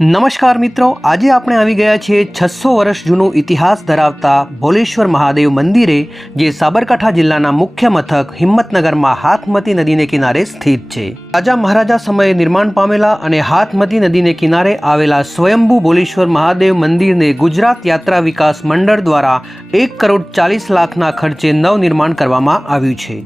નમસ્કાર મિત્રો, આજે આપણે આવી ગયા છીએ છસો વર્ષ જૂનું ઇતિહાસ ધરાવતા ભોલેશ્વર મહાદેવ મંદિરે, જે સાબરકાંઠા જિલ્લાના મુખ્ય મથક હિંમતનગરમાં હાથમતી નદીને કિનારે સ્થિત છે. રાજા મહારાજા સમયે નિર્માણ પામેલા અને હાથમતી નદીને કિનારે આવેલા સ્વયંભૂ ભોલેશ્વર મહાદેવ મંદિરને ગુજરાત યાત્રા વિકાસ મંડળ દ્વારા એક કરોડ ચાલીસ લાખના ખર્ચે નવનિર્માણ કરવામાં આવ્યું છે.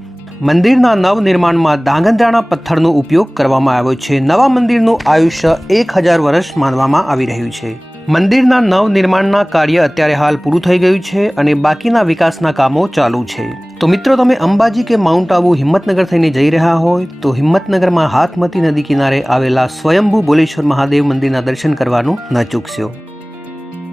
મંદિરના નવનિર્માણમાં ધાંગધ્રાના પથ્થરનો ઉપયોગ કરવામાં આવ્યો છે. નવા મંદિરનું આયુષ્ય એક હજાર વર્ષ માનવામાં આવી રહ્યું છે. મંદિરના નવનિર્માણના કાર્ય અત્યારે હાલ પૂરું થઈ ગયું છે અને બાકીના વિકાસના કામો ચાલુ છે. તો મિત્રો, તમે અંબાજી કે માઉન્ટ આબુ હિંમતનગર થઈને જઈ રહ્યા હોય, તો હિંમતનગરમાં હાથમતી નદી કિનારે આવેલા સ્વયંભૂ બોલેશ્વર મહાદેવ મંદિરના દર્શન કરવાનું ન ચૂકશો.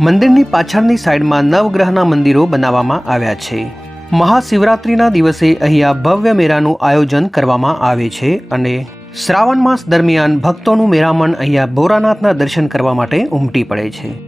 મંદિરની પાછળની સાઈડમાં નવગ્રહના મંદિરો બનાવવામાં આવ્યા છે. મહાશિવરાત્રિના દિવસે અહીંયા ભવ્ય મેળાનું આયોજન કરવામાં આવે છે અને શ્રાવણ માસ દરમિયાન ભક્તોનું મેરામણ અહીંયા ભોરાનાથના દર્શન કરવા માટે ઉમટી પડે છે.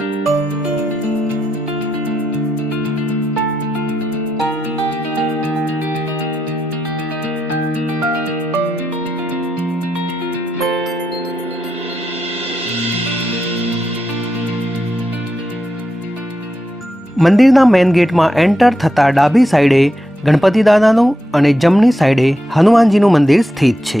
મંદિરના મેઇન ગેટમાં એન્ટર થતા ડાબી સાઈડે ગણપતિ દાદાનું અને જમણી સાઈડે હનુમાનજીનું મંદિર સ્થિત છે.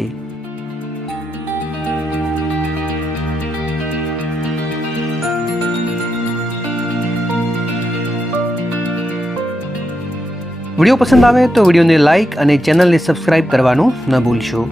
વીડિયો પસંદ આવે તો વિડીયોને લાઇક અને ચેનલને સબસ્ક્રાઇબ કરવાનું ન ભૂલશો.